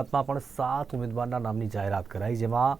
ગુજરાતમાં પણ સાત ઉમેદવારના નામની જાહેરાત કરાઈ, જેમાં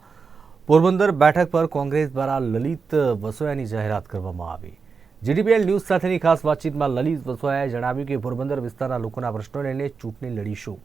પોરબંદર બેઠક પર કોંગ્રેસ દ્વારા લલિત વસોયાની જાહેરાત કરવામાં આવી. જીડીપીએલ ન્યૂઝ સાથેની ખાસ વાતચીતમાં લલિત વસોયાએ જણાવ્યું કે પોરબંદર વિસ્તારના લોકોના પ્રશ્નો લઈને ચૂંટણી લડીશું.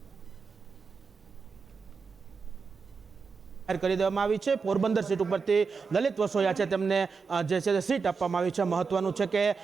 જાહેર કરી દેવામાં આવી છે. પોરબંદર સીટ ઉપરથી લલિત વસોયા છે. તેમને જે છે સીટ આપવામાં આવી છે. મહત્વનું છે કે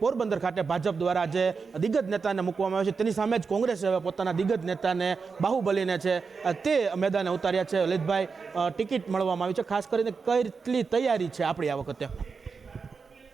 પોરબંદર ખાતે ભાજપ દ્વારા જે દિગ્ગજ નેતાને મૂકવામાં આવે છે, તેની સામે જ કોંગ્રેસે હવે પોતાના દિગ્ગજ નેતાને બાહુબલીને છે તે મેદાને ઉતાર્યા છે. લલિતભાઈ ટિકિટ મળવામાં આવી છે. ખાસ કરીને રીતની તૈયારી છે આપણી આ વખતે?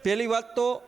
પહેલી વાત તો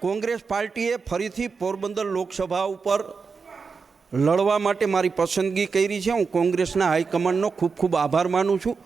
કોંગ્રેસ પાર્ટીએ ફરીથી પોરબંદર લોકસભા ઉપર લડવા માટે મારી પસંદગી કરી છે. હું કોંગ્રેસના હાઈકમાન્ડનો ખૂબ ખૂબ આભાર માનું છું.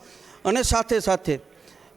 અને સાથે સાથે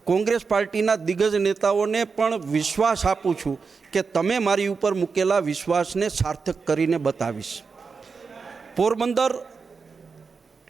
કોંગ્રેસ પાર્ટીના દિગ્ગજ નેતાઓને પણ વિશ્વાસ આપું છું કે તમે મારી ઉપર મૂકેલા વિશ્વાસને સાર્થક કરીને બતાવીશ. પોરબંદર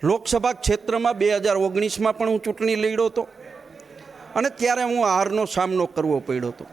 લોકસભા ક્ષેત્રમાં બે હજાર ઓગણીસમાં પણ હું ચૂંટણી લડ્યો હતો. અને ત્યારે હું હારનો સામનો કરવો પડ્યો હતો.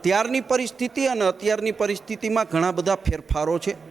ત્યારની પરિસ્થિતિ અને અત્યારની પરિસ્થિતિમાં ઘણા બધા ફેરફારો છે.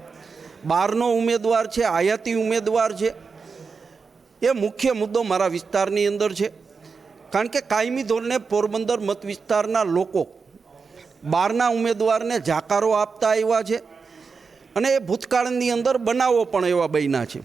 બહારનો ઉમેદવાર છે, આયાતી ઉમેદવાર છે. એ મુખ્ય મુદ્દો મારા વિસ્તારની અંદર છે. કારણ કે કાયમી ધોરણે પોરબંદર મત વિસ્તારના લોકો બહારના ઉમેદવારને જાકારો આપતા આવ્યા છે અને એ ભૂતકાળની અંદર બનાવો પણ એવા બન્યા છે.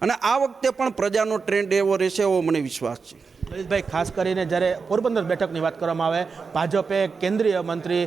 અને આ વખતે પણ પ્રજાનો ટ્રેન્ડ એવો રહેશે એવો મને વિશ્વાસ છે. લલિતભાઈ ખાસ કરીને જ્યારે પોરબંદર બેઠકની વાત કરવામાં આવે, ભાજપે કેન્દ્રીય મંત્રી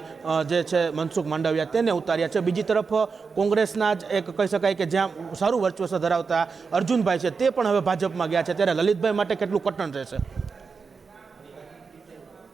જે છે મનસુખ માંડવિયા તેને ઉતાર્યા છે. બીજી તરફ, કોંગ્રેસના જ એક કહી શકાય કે જ્યાં સારું વર્ચસ્વ ધરાવતા અર્જુનભાઈ છે, તે પણ હવે ભાજપમાં ગયા છે. ત્યારે લલિતભાઈ માટે કેટલું કઠણ રહેશે?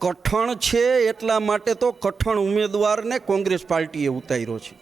કઠણ છે એટલા માટે તો કઠણ ઉમેદવારને કોંગ્રેસ પાર્ટીએ ઉતાર્યો છે.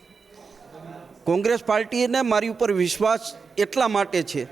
કોંગ્રેસ પાર્ટીને મારી ઉપર વિશ્વાસ એટલા માટે છે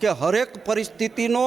કે હરેક પરિસ્થિતિનો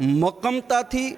મક્કમતાથી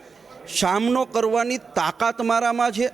સામનો કરવાની તાકાત મારામાં છે.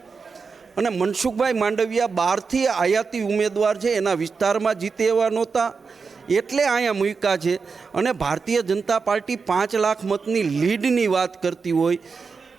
અને મનસુખભાઈ માંડવિયા બહારથી આયાતી ઉમેદવાર છે, એના વિસ્તારમાં જીતે એવા નહોતા. એટલે અહીંયા મૂક્યા છે. અને ભારતીય જનતા પાર્ટી પાંચ લાખ મતની લીડની વાત કરતી હોય,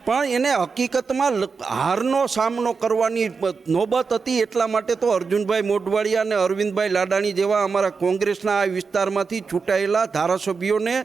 પણ એને હકીકતમાં હારનો સામનો કરવાની નોબત હતી, એટલા માટે તો અર્જુનભાઈ મોઢવાડિયા અને અરવિંદભાઈ લાડાણી જેવા અમારા કોંગ્રેસના આ વિસ્તારમાંથી ચૂંટાયેલા ધારાસભ્યોને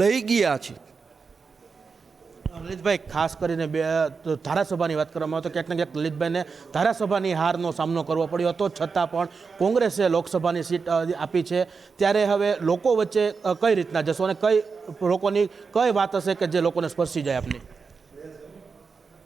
લઈ ગયા છે. લલિતભાઈ ખાસ કરીને બે ધારાસભાની વાત કરવામાં આવે તો ક્યાંક ને ક્યાંક લલિતભાઈને ધારાસભાની હારનો સામનો કરવો પડ્યો હતો. છતાં પણ કોંગ્રેસે લોકસભાની સીટ આપી છે. ત્યારે હવે લોકો વચ્ચે કઈ રીતના જશો અને કઈ લોકોની, કઈ વાત હશે કે જે લોકોને સ્પર્શી જાય આપની?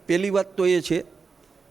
પહેલી વાત તો એ છે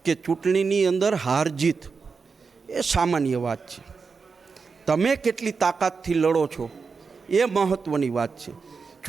કે ચૂંટણીની અંદર હાર જીત એ સામાન્ય વાત છે. તમે કેટલી તાકાતથી લડો છો એ મહત્ત્વની વાત છે.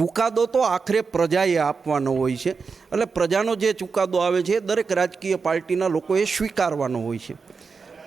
ચુકાદો તો આખરે પ્રજાએ આપવાનો હોય છે. એટલે પ્રજાનો જે ચુકાદો આવે છે દરેક રાજકીય પાર્ટીના લોકોએ સ્વીકારવાનો હોય છે.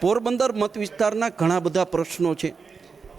પોરબંદર મત વિસ્તારના ઘણા બધા પ્રશ્નો છે.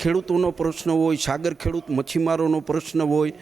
ખેડૂતોનો પ્રશ્ન હોય, સાગર ખેડૂત મચ્છીમારોનો પ્રશ્ન હોય,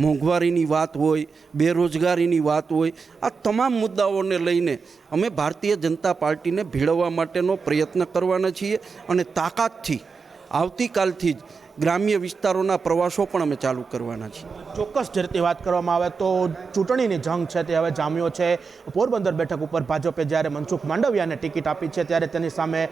મોંઘવારીની વાત હોય, બેરોજગારીની વાત હોય, આ તમામ મુદ્દાઓને લઈને અમે ભારતીય જનતા પાર્ટીને ભેળવવા માટેનો પ્રયત્ન કરવાના છીએ અને તાકાતથી, આવતીકાલથી જ ગ્રામ્ય વિસ્તારોના પ્રવાસો પણ અમે ચાલુ કરવાના છીએ. ચોક્કસ જે વાત કરવામાં આવે તો ચૂંટણીની જંગ છે, તે હવે જામ્યો છે. પોરબંદર બેઠક ઉપર ભાજપે જ્યારે મનસુખ માંડવિયાને ટિકિટ આપી છે, ત્યારે તેની સામે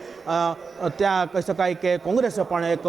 ત્યાં કહી શકાય કે કોંગ્રેસે પણ એક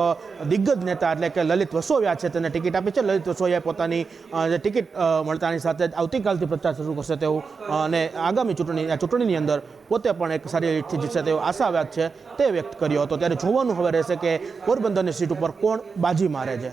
દિગ્ગજ નેતા એટલે કે લલિત વસોયા છે, તેને ટિકિટ આપી છે. લલિત વસોયાએ પોતાની જે ટિકિટ મળતાની સાથે જ આવતીકાલથી પ્રચાર શરૂ કરશે તેવું અને આગામી ચૂંટણી ચૂંટણીની અંદર પોતે પણ એક સારી રીતથી જીતશે તેવો આશાવાદ છે, તે વ્યક્ત કર્યો હતો. ત્યારે જોવાનું હવે રહેશે કે પોરબંદરની સીટ ઉપર કોણ બાજી મારે છે.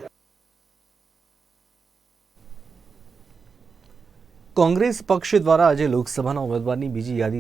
કોંગ્રેસ પક્ષ દ્વારા આજે લોકસભાના ઉમેદવારની બીજી યાદી